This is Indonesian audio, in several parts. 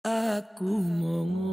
Aku mongot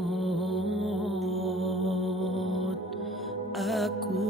Aku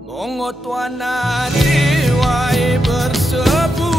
mongot Mongot wana diwai bersebuku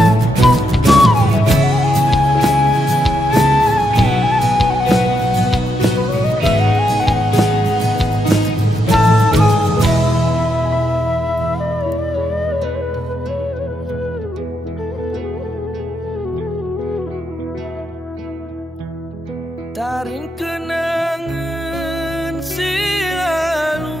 Taring kenangan selalu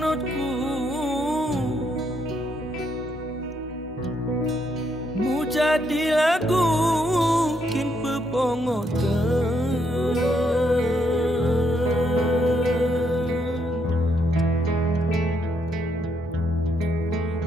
notku Mu jadi lagu kin pepongotan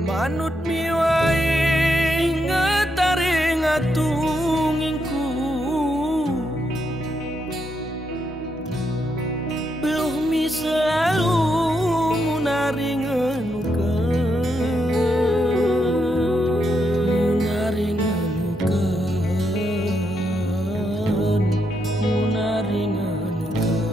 Manut miwai ngetaring atungingku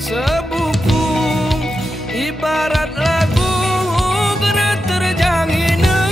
bersebuku Ibarat lagu janginan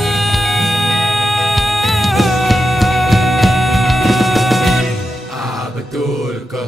Ah betul ke?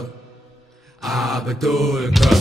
Ah betul ke?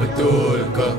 بتركك